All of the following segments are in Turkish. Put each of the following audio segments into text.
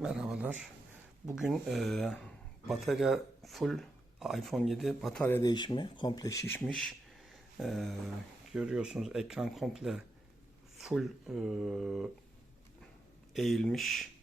Merhabalar. Bugün e, batarya full iPhone 7 batarya değişimi komple şişmiş. E, görüyorsunuz ekran komple full e, eğilmiş.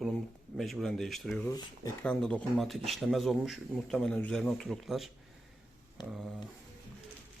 Bunu mecburen değiştiriyoruz. Ekran da dokunmatik işlemez olmuş. Muhtemelen üzerine oturuklar. E,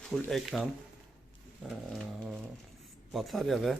full ekran, e, batarya ve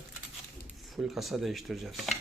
full kasa değiştireceğiz.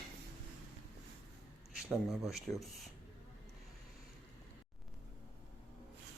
İşlemeye başlıyoruz.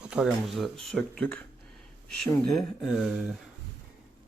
Bataryamızı söktük. Şimdi eee,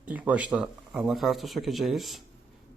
ilk başta anakartı sökeceğiz.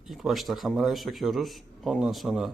İlk başta kamerayı söküyoruz. Ondan sonra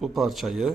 bu parçayı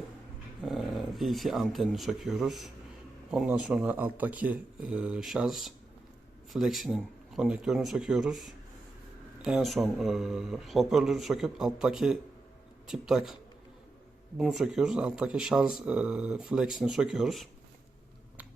eee Wi-Fi antenini söküyoruz. Ondan sonra alttaki eee şarj flexinin konnektörünü söküyoruz. En son eee hoparlörü söküp alttaki tip tak bunu söküyoruz. Alttaki şarj e, flexini söküyoruz.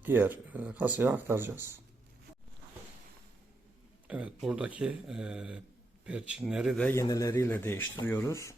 Diğer e, kasaya aktaracağız. Evet buradaki e, perçinleri de yenileriyle değiştiriyoruz.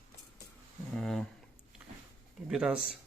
E, biraz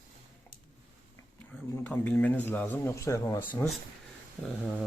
bunu tam bilmeniz lazım yoksa yapamazsınız.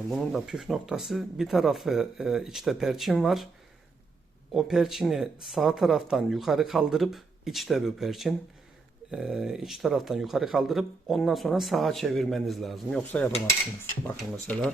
Bunun da püf noktası bir tarafı içte perçin var. O perçini sağ taraftan yukarı kaldırıp içte bu perçin e, iç taraftan yukarı kaldırıp ondan sonra sağa çevirmeniz lazım. Yoksa yapamazsınız. Bakın mesela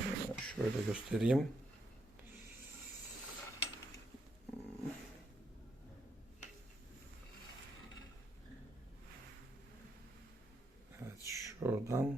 e, şöyle göstereyim. Evet şuradan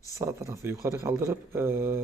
sağ tarafı yukarı kaldırıp e,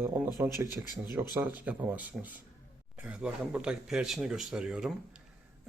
ondan sonra çekeceksiniz. Yoksa yapamazsınız. Evet bakın buradaki perçini gösteriyorum.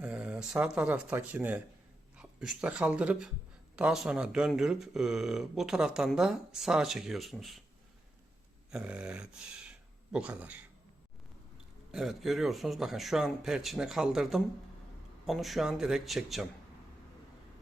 E, sağ taraftakini üste kaldırıp daha sonra döndürüp e, bu taraftan da sağa çekiyorsunuz. Evet. Bu kadar. Evet görüyorsunuz bakın şu an perçini kaldırdım. Onu şu an direkt çekeceğim.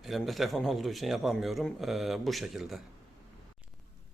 Elimde telefon olduğu için yapamıyorum. E, bu şekilde.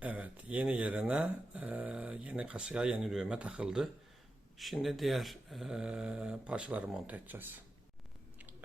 Evet yeni yerine e, yeni kasaya yeni düğme takıldı. Şimdi diğer parçaları monte edeceğiz.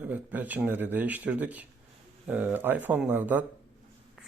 Evet perçinleri değiştirdik. Ee, iPhone'larda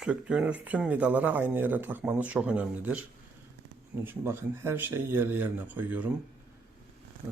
söktüğünüz tüm vidalara aynı yere takmanız çok önemlidir. Onun için bakın her şeyi yerli yerine koyuyorum. Ee,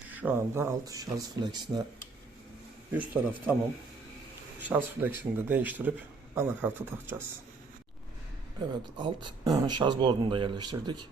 şu anda alt şarj flexine üst taraf tamam. Şarj flexini de değiştirip anakartı takacağız. Evet alt şarj boardunu da yerleştirdik.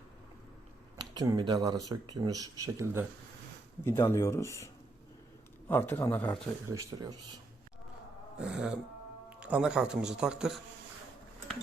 Tüm vidaları söktüğümüz şekilde vidalıyoruz. Artık anakartı yerleştiriyoruz. Ee, anakartımızı taktık.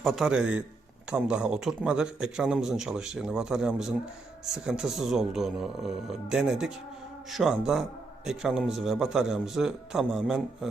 Bataryayı tam daha oturtmadık. Ekranımızın çalıştığını, bataryamızın sıkıntısız olduğunu e, denedik. Şu anda ekranımızı ve bataryamızı tamamen e,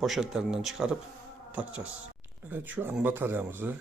poşetlerinden çıkarıp takacağız. Evet şu an bataryamızı,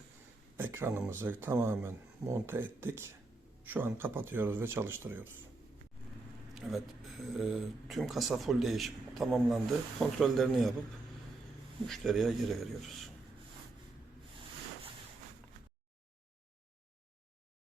ekranımızı tamamen monte ettik. Şu an kapatıyoruz ve çalıştırıyoruz. Evet, e, tüm kasa full değişim tamamlandı. Kontrollerini yapıp müşteriye geri veriyoruz.